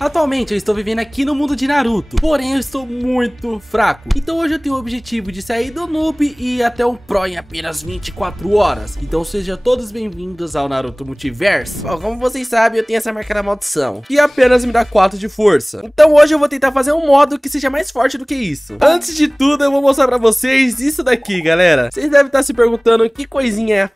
Atualmente eu estou vivendo aqui no mundo de Naruto, porém eu estou muito fraco. Então hoje eu tenho o objetivo de sair do noob e ir até um pro em apenas 24 horas. Então sejam todos bem-vindos ao Naruto Multiverse. Bom, como vocês sabem, eu tenho essa marca da maldição, que apenas me dá 4 de força. Então hoje eu vou tentar fazer um modo que seja mais forte do que isso. Antes de tudo, eu vou mostrar pra vocês isso daqui, galera. Vocês devem estar se perguntando que coisinha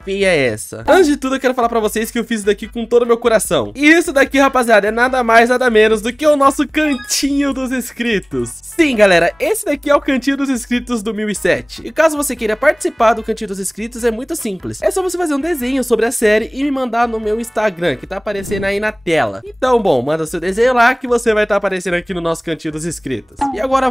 feia é essa. Antes de tudo, eu quero falar pra vocês que eu fiz isso daqui com todo o meu coração. E isso daqui, rapaziada, é nada mais, nada menos do que o nosso cantinho dos inscritos. Sim, galera, esse daqui é o cantinho dos inscritos do 1007. E caso você queira participar do cantinho dos inscritos, é muito simples. É só você fazer um desenho sobre a série e me mandar no meu Instagram, que tá aparecendo aí na tela. Então, bom, manda seu desenho lá que você vai estar tá aparecendo aqui no nosso cantinho dos inscritos. E agora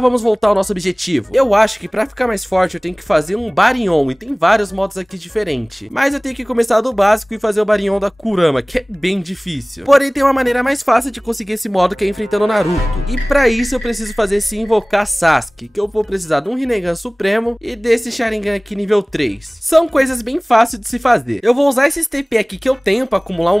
vamos voltar ao nosso objetivo. Eu acho que pra ficar mais forte eu tenho que fazer um Barion, e tem vários modos aqui diferentes. Mas eu tenho que começar do básico e fazer o Barion da Kurama, que é bem difícil. Porém, tem uma maneira mais fácil de conseguir esse modo que é enfrentando Naruto. E pra isso eu preciso fazer esse invocar Sasuke, que eu vou precisar de um Rinnegan Supremo e desse Sharingan aqui nível 3. São coisas bem fáceis de se fazer. Eu vou usar esses TP aqui que eu tenho pra acumular o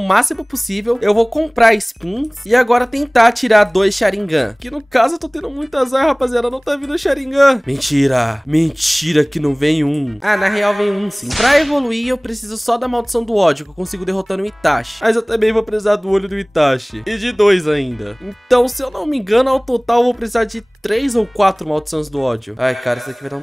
máximo possível. Eu vou comprar spins e agora tentar tirar dois Sharingan. Que no caso eu tô tendo muito azar, rapaziada, não tá vindo Sharingan. Mentira, mentira que não vem um. Ah, na real vem um sim. Pra evoluir eu preciso só da maldição do ódio, que eu consigo derrotando o Itachi. Mas eu também vou precisar do olho do Itachi. E de dois ainda. Então, se eu não me engano, ao total eu vou precisar de três ou quatro maldições do ódio. Ai, cara, isso aqui vai dar um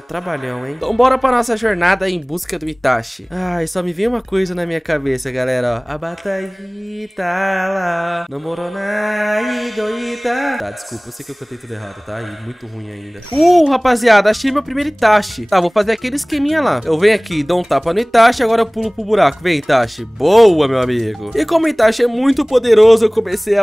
trabalhão, hein? Então bora pra nossa jornada em busca do Itachi. Ai, só me vem uma coisa na minha cabeça, galera, ó. A bataita lá, no moronai doita. Tá, desculpa, eu sei que eu cantei tudo errado, tá? E muito ruim ainda. Uh, rapaziada, achei meu primeiro Itachi. Tá, vou fazer aquele esqueminha lá. Eu venho aqui, dou um tapa no Itachi, agora eu pulo pro buraco. Vem, Itachi. Boa, meu amigo. E como o Itachi é muito poderoso, eu comecei a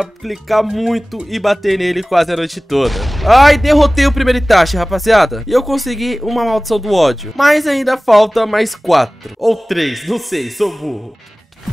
aplicar muito e bater nele quase a noite toda. Ai, derrotei o primeiro Itachi, rapaziada. E eu consegui uma maldição do ódio. Mas ainda falta mais quatro. Ou três, não sei, sou burro.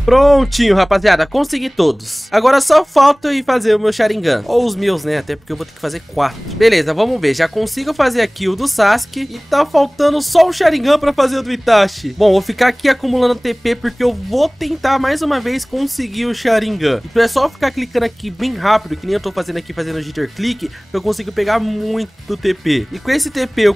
Prontinho, rapaziada, consegui todos. Agora só falta eu ir fazer o meu Sharingan Ou os meus, né, até porque eu vou ter que fazer quatro. Beleza, vamos ver, já consigo fazer aqui o do Sasuke E tá faltando só o Sharingan pra fazer o do Itachi. Bom, vou ficar aqui acumulando TP Porque eu vou tentar mais uma vez conseguir o Sharingan Então é só ficar clicando aqui bem rápido Que nem eu tô fazendo aqui, fazendo jitter click Que eu consigo pegar muito TP E com esse TP eu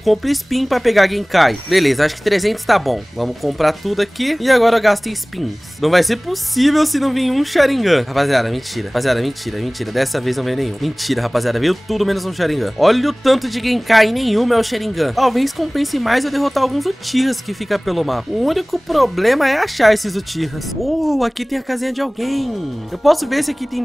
compro spin pra pegar Genkai. Beleza, acho que 300 tá bom. Vamos comprar tudo aqui. E agora eu gasto spins. Não vai ser possível se não vir um Sharingan. Rapaziada, mentira. Rapaziada, mentira, mentira. Dessa vez não veio nenhum. Mentira, rapaziada. Veio tudo menos um Sharingan. Olha o tanto de Genkai e nenhuma é o Sharingan. Talvez compense mais eu derrotar alguns Uchihas que fica pelo mapa. O único problema é achar esses Uchihas. Uh, aqui tem a casinha de alguém. Eu posso ver se aqui tem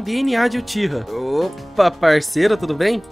DNA de Uchiha. Opa, parceiro, tudo bem?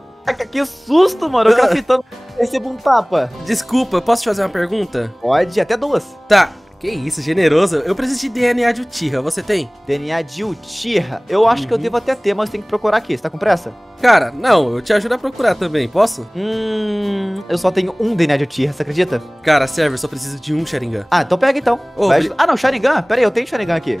Caraca, que susto, mano. Eu grafitando recebo um tapa. Desculpa, eu posso te fazer uma pergunta? Pode, até duas. Tá, que isso, generoso. Eu preciso de DNA de Uchiha, você tem? DNA de Uchiha? Eu acho uhum. que eu uhum. devo até ter, mas tem que procurar aqui. Você tá com pressa? Cara, não, eu te ajudo a procurar também, posso? Hum, eu só tenho um DNA de Uchiha, você acredita? Cara, server, só preciso de um Sharingan. Ah, então pega então. Oh, Vai... Ah, não, Sharingan? Pera aí, eu tenho Sharingan aqui.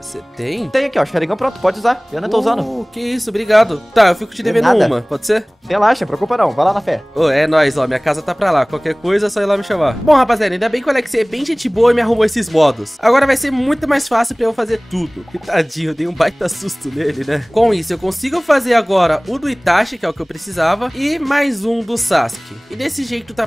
Você tem? Tem aqui, ó, Sharingan pronto, pode usar. Eu não tô oh, usando. Que isso, obrigado. Tá, eu fico te devendo uma, pode ser? Relaxa, preocupa não, vai lá na fé. Ô, oh, é nóis, ó, minha casa tá pra lá. Qualquer coisa é só ir lá me chamar. Bom, rapaziada, ainda bem que o Alex é bem gente boa e me arrumou esses modos. Agora vai ser muito mais fácil pra eu fazer tudo. E tadinho, eu dei um baita susto nele, né? Com isso, eu consigo fazer agora o do Itachi, que é o que eu precisava, e mais um do Sasuke. E desse jeito tá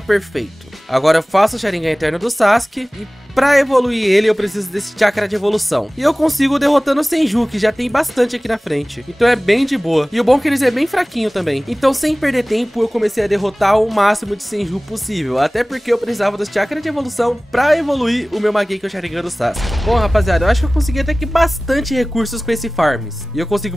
perfeito. Agora eu faço o Sharingan Eterno do Sasuke e Pra evoluir ele, eu preciso desse chakra de evolução. E eu consigo derrotando o Senju, que já tem bastante aqui na frente. Então é bem de boa. E o bom é que eles é bem fraquinho também. Então, sem perder tempo, eu comecei a derrotar o máximo de Senju possível. Até porque eu precisava dos chakras de evolução pra evoluir o meu Mageki Sharingan do Sasuke. Bom, rapaziada, eu acho que eu consegui até que bastante recursos com esse farms. E eu consigo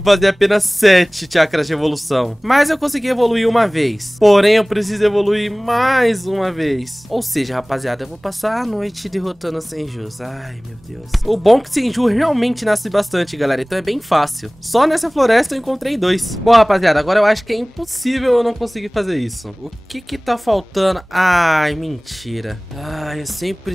fazer apenas 7 chakras de evolução. Mas eu consegui evoluir uma vez. Porém, eu preciso evoluir mais uma vez. Ou seja, rapaziada, eu vou passar a noite derrotando matando Senjus. Ai, meu Deus. O bom é que Senju realmente nasce bastante, galera. Então é bem fácil. Só nessa floresta eu encontrei dois. Bom, rapaziada, agora eu acho que é impossível eu não conseguir fazer isso. O que que tá faltando? Ai, mentira. Ai, eu sempre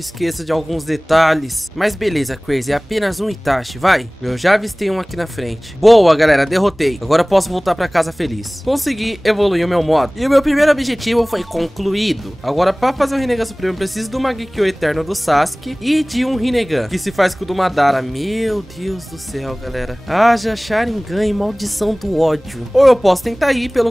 esqueço de alguns detalhes. Mas beleza, Crazy. É apenas um Itachi, vai. Eu já avistei um aqui na frente. Boa, galera. Derrotei. Agora eu posso voltar pra casa feliz. Consegui evoluir o meu modo. E o meu primeiro objetivo foi concluído. Agora, pra fazer o Rinnegan Supremo, eu preciso do Magikyo Eterno do Sasuke Sasuke e de um Rinnegan, que se faz com o do Madara. Meu Deus do céu, galera. Haja Sharingan e maldição do ódio. Ou eu posso tentar ir pelo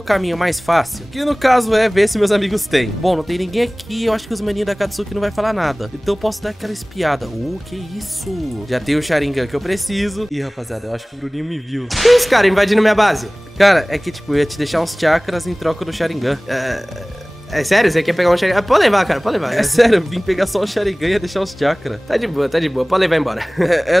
caminho mais fácil, que no caso é ver se meus amigos têm. Bom, não tem ninguém aqui, eu acho que os maninhos da Katsuki não vai falar nada. Então eu posso dar aquela espiada. Uh, que isso? Já tem o Sharingan que eu preciso. Ih, rapaziada, eu acho que o Bruninho me viu. Que isso, cara, invadindo minha base? Cara, é que tipo, eu ia te deixar uns chakras em troca do Sharingan. É... É sério? Você quer pegar um Sharingan? Ah, pode levar, cara, pode levar. É sério, eu vim pegar só o Sharingan e ia deixar os chakras. Tá de boa, tá de boa. Pode levar embora. É, é,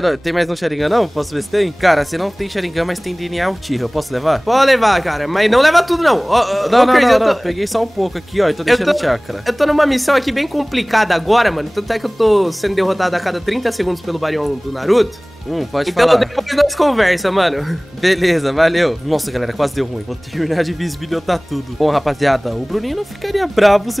não, tem mais um Sharingan não? Posso ver se tem? Cara, você não tem Sharingan, mas tem DNA Uchiha. Eu posso levar? Pode levar, cara. Mas não leva tudo, não. Ó, ó, Não, ó, não, Crazy, não, eu tô- não. Peguei só um pouco aqui, ó, e tô deixando tô- chakra. Eu tô numa missão aqui bem complicada agora, mano. Tanto é que eu tô sendo derrotado a cada 30 segundos pelo Baryon do Naruto. Hum, pode Então falar. depois nós conversa, mano. Beleza, valeu. Nossa, galera, quase deu ruim. Vou terminar de bisbilhotar tudo. Bom, rapaziada, o Bruninho não ficaria bravo se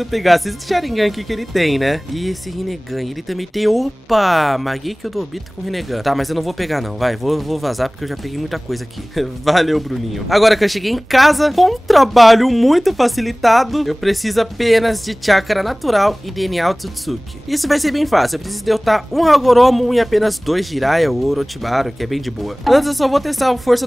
eu pegasse esse Sharingan aqui que ele tem, né? E esse Rinnegan, ele também tem... Opa! Maguei que eu dou bito com o Rinnegan. Tá, mas eu não vou pegar não, vai. Vou, vou vazar porque eu já peguei muita coisa aqui. valeu, Bruninho. Agora que eu cheguei em casa, com um trabalho muito facilitado, eu preciso apenas de chakra natural e DNA Otsutsuki. Isso vai ser bem fácil. Eu preciso derrotar um Hagoromo e apenas dois Jiraiya ou Orochimaru, que é bem de boa. Antes eu só vou testar a força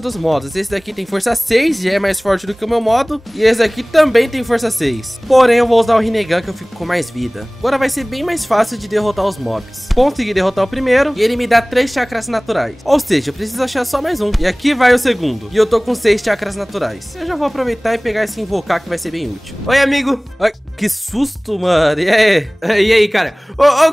dos modos. Esse daqui tem força 6, já é mais forte do que o meu modo. E esse aqui também tem força 6. Porém, eu vou usar o Rinnegan, que eu fico com mais vida. Agora vai ser bem mais fácil de derrotar os mobs. Consegui derrotar o primeiro, e ele me dá 3 chakras naturais. Ou seja, eu preciso achar só mais um. E aqui vai o segundo. E eu tô com 6 chakras naturais. Eu já vou aproveitar e pegar esse invocar, que vai ser bem útil. Oi, amigo. Ai, que susto, mano. E aí? E aí, cara? Ô, ô,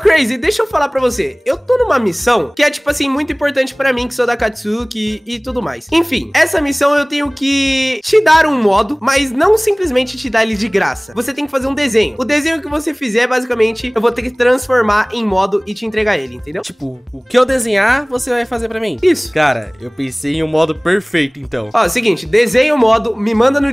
Crazy, deixa eu falar pra você. Eu tô numa missão que é, tipo assim, muito importante pra mim, que sou da Katsuki e tudo mais. Enfim, essa missão eu tenho que te dar um modo, mas não simplesmente te dar ele de graça. Você tem que fazer um desenho. O desenho que você fizer, basicamente, eu vou ter que transformar em modo e te entregar ele, entendeu? Tipo, o que eu desenhar, você vai fazer pra mim? Isso. Cara, eu pensei em um modo perfeito, então. Ó, seguinte, desenha o modo, me manda no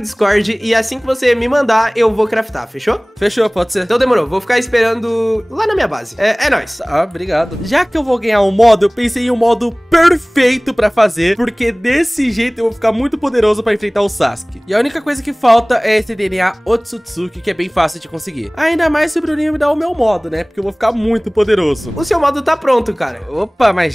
Discord e assim que você me mandar, eu vou craftar, fechou? Fechou, pode ser. Então demorou, vou ficar esperando lá na minha base. É, é nóis. Ah, obrigado. Já que eu vou ganhar um modo, eu pensei em um modo perfeito pra fazer, porque desse jeito eu vou ficar muito poderoso pra enfrentar o Sasuke. E a única coisa que falta é esse DNA Otsutsuki, que é bem fácil de conseguir. Ainda mais se o Bruninho me dá o meu modo, né? Porque eu vou ficar muito poderoso. O seu modo tá pronto, cara. Opa, mas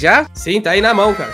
já? Sim, tá aí na mão, cara.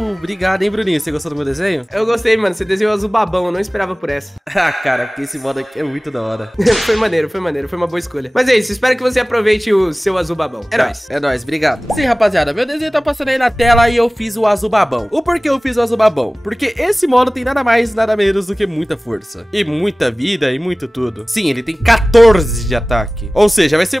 Obrigado, hein, Bruninho? Você gostou do meu desenho? Eu gostei, mano. Você desenhou azul babão, eu não esperava por essa. ah, cara, porque esse modo aqui é muito da hora. foi maneiro, foi maneiro, foi uma boa escolha. Mas é isso, espero que você aproveite o seu azul babão. É Tá, nóis. É nóis, obrigado. Sim, rapaziada, meu desenho tá passando aí na tela e eu fiz o azul babão. O porquê eu fiz o azul babão? Porque esse modo tem nada mais, nada menos do que muita força. E muita vida e muito tudo. Sim, ele tem 14 de ataque. Ou seja, vai ser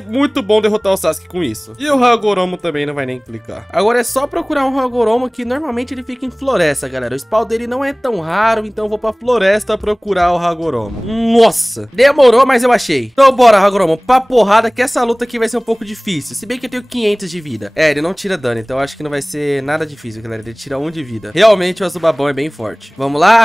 muito bom derrotar o Sasuke com isso. E o Hagoromo também não vai nem clicar. Agora é só procurar um Hagoromo que normalmente ele fica em floresta, galera. O spawn dele não é tão raro, então eu vou pra floresta procurar o Hagoromo. Nossa, demorou, mas eu achei. Então bora, Hagoromo, pra porrada que essa luta aqui vai ser um pouco difícil. Se bem que eu tenho 500 de vida. É, ele não tira dano, então acho que não vai ser nada difícil, galera. Ele tira 1 de vida. Realmente o Azubabão é bem forte. Vamos lá,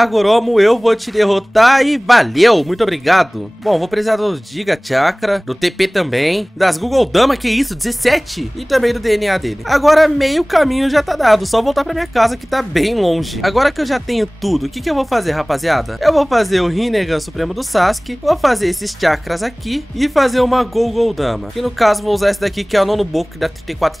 Hagoromo, eu vou te derrotar e valeu, muito obrigado. Bom, vou precisar do Giga Chakra, do TP também, das Google Dama, que isso, 17, e também do DNA dele. Agora meio caminho já tá dado, só voltar pra minha casa que tá bem longe. Agora que eu já tenho tudo, o que que eu vou fazer, rapaziada? Eu vou fazer o Rinnegan Supremo do Sasuke, vou fazer esses chakras aqui e fazer uma Google Dama, que no caso vou usar esse daqui que é o Nono Boku, dá 34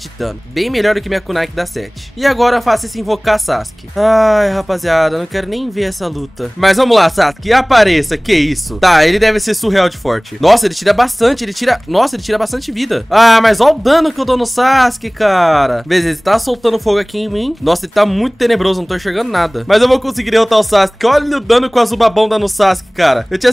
de dano. Bem melhor do que minha Kunai que dá 7. E agora eu faço esse invocar Sasuke. Ai, rapaziada, não quero nem ver essa luta. Mas vamos lá, Sasuke, apareça, que isso? Tá, ele deve ser surreal de forte. Nossa, ele tira bastante, ele tira... Nossa, ele tira bastante vida. Ah, mas olha o dano que eu dou no Sasuke, cara. Beleza, ele tá soltando fogo aqui em mim. Nossa, ele tá muito tenebroso, não tô enxergando nada. Mas eu vou conseguir derrotar o Sasuke. Olha o dano que o Azubabão dá no Sasuke, cara. Eu tinha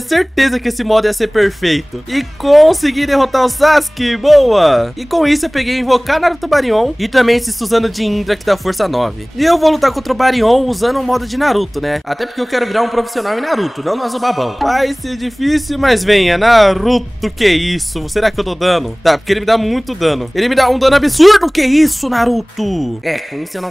certeza que esse modo ia ser perfeito. E consegui derrotar o Sasuke, boa. E com isso eu peguei invocar Naruto Baryon e também esse Suzano de Indra que dá força 9. E eu vou lutar contra o Baryon usando o modo de Naruto, né? Até porque eu quero virar um profissional em Naruto, não no Azubabão. Vai ser difícil, mas venha, Naruto, que isso? Será que eu dou dano? Tá, porque ele me dá muito dano. Ele me dá um dano absurdo, que isso, Naruto? É, com isso eu não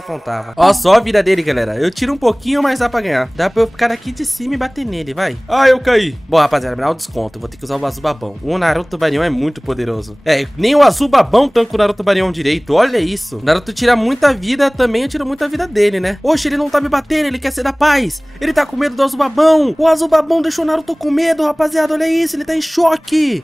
contava. Ó, só vida dele, galera. Eu tiro um pouquinho, mas dá pra ganhar. Dá pra eu ficar aqui de cima e bater nele, vai. Ah, eu caí. Bom, rapaziada, me dá um desconto. Vou ter que usar o azul babão. O Naruto Barion é muito poderoso. É, nem o azul babão tanca o Naruto Barion direito. Olha isso. O Naruto tira muita vida, também eu tiro muita vida dele, né? Oxe, ele não tá me batendo, ele quer ser da paz. Ele tá com medo do azul babão. O azul babão deixou o Naruto com medo, rapaziada. Olha isso, ele tá em choque.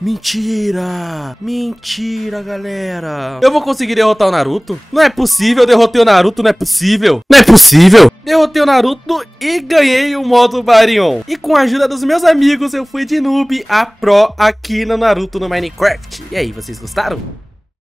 Mentira. Mentira, galera. Eu vou conseguir derrotar o Naruto? Não é possível, eu derrotei o Naruto, não é possível. Não é possível. Derrotei o Naruto e ganhei o modo Barion. E com a ajuda dos meus amigos, eu fui de noob a pro aqui no Naruto no Minecraft. E aí, vocês gostaram?